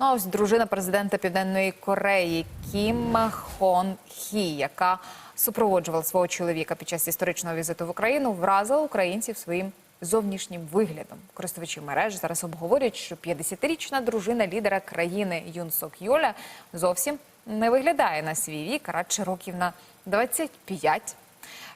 Ну а ось дружина президента Південної Кореї Кім Хон Хі, яка супроводжувала свого чоловіка під час історичного візиту в Україну, вразила українців своїм зовнішнім виглядом. Користувачі мереж зараз обговорюють, що 50-річна дружина лідера країни Юн Сок Йоля зовсім не виглядає на свій вік, радше років на 25.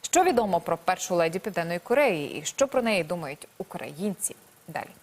Що відомо про першу леді Південної Кореї і що про неї думають українці? Далі.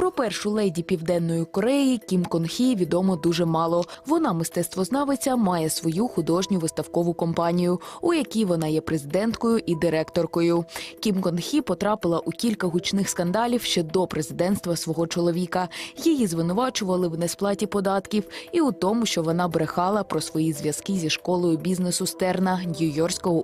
Про першу леді Південної Кореї Кім Кон Хі відомо дуже мало. Вона мистецтвознавиця, має свою художню виставкову компанію, у якій вона є президенткою і директоркою. Кім Кон Хі потрапила у кілька гучних скандалів ще до президентства свого чоловіка. Її звинувачували в несплаті податків і у тому, що вона брехала про свої зв'язки зі школою бізнесу Стерна Нью-Йоркського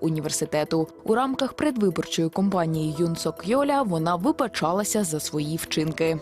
університету. У рамках предвиборчої кампанії Юн Сок Йоля вона вибачалася за свої вчинки.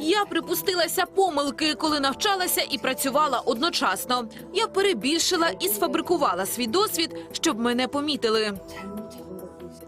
Я припустилася помилки, коли навчалася і працювала одночасно. Я перебільшила і сфабрикувала свій досвід, щоб мене помітили.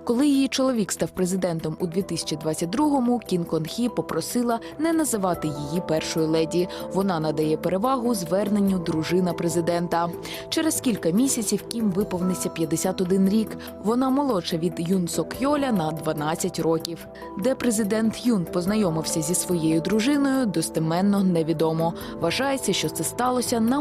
Коли її чоловік став президентом у 2022-му, Кін Кон Хі попросила не називати її першою леді. Вона надає перевагу зверненню дружина президента. Через кілька місяців Кім виповниться 51 рік. Вона молодша від Юн Сок Йоля на 12 років. Де президент Юн познайомився зі своєю дружиною, достеменно невідомо. Вважається, що це сталося на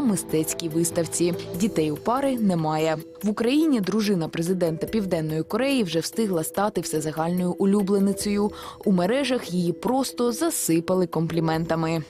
мистецькій виставці. Дітей у пари немає. В Україні дружина президента Південної Кореї вже встигла стати всезагальною улюбленицею. У мережах її просто засипали компліментами.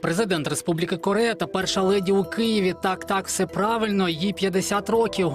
Президент Республіки Корея та перша леді у Києві. Так, так, все правильно. Їй 50 років.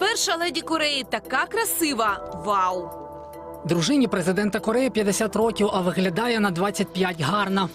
Перша леді Кореї така красива. Вау! Дружині президента Кореї 50 років, а виглядає на 25 гарно.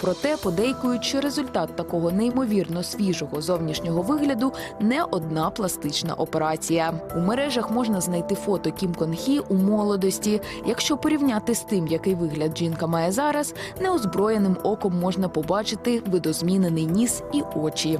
Проте подейкують, що результат такого неймовірно свіжого зовнішнього вигляду не одна пластична операція. У мережах можна знайти фото Кім Кон Хі у молодості. Якщо порівняти з тим, який вигляд жінка має зараз, неозброєним оком можна побачити видозмінений ніс і очі.